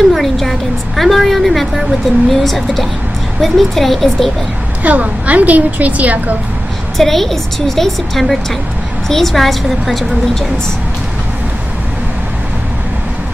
Good morning, Dragons. I'm Ariana Meckler with the news of the day. With me today is David. Hello, I'm David Tracy Yakov. Today is Tuesday, September 10th. Please rise for the Pledge of Allegiance.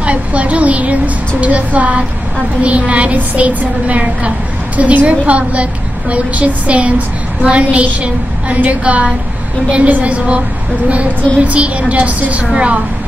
I pledge allegiance to the flag of the United States of America, to the republic for which it stands, one nation, under God, indivisible, with liberty and justice for all.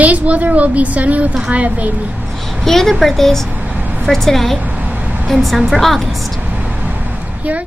Today's weather will be sunny with a high of 80. Here are the birthdays for today and some for August. Here are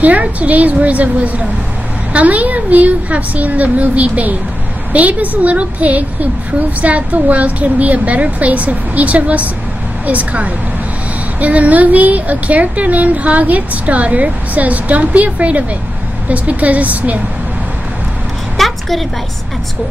Here are today's words of wisdom. How many of you have seen the movie Babe? Babe is a little pig who proves that the world can be a better place if each of us is kind. In the movie, a character named Hoggett's daughter says, Don't be afraid of it, just because it's new. That's good advice at school.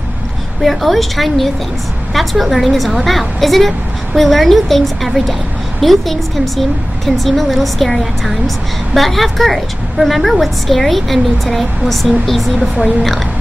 We are always trying new things. That's what learning is all about, isn't it? We learn new things every day. New things can seem can seem a little scary at times, but have courage. Remember what's scary and new today will seem easy before you know it.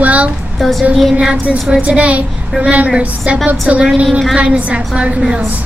Well, those are the announcements for today. Remember, step up to learning and kindness at Clark Mills.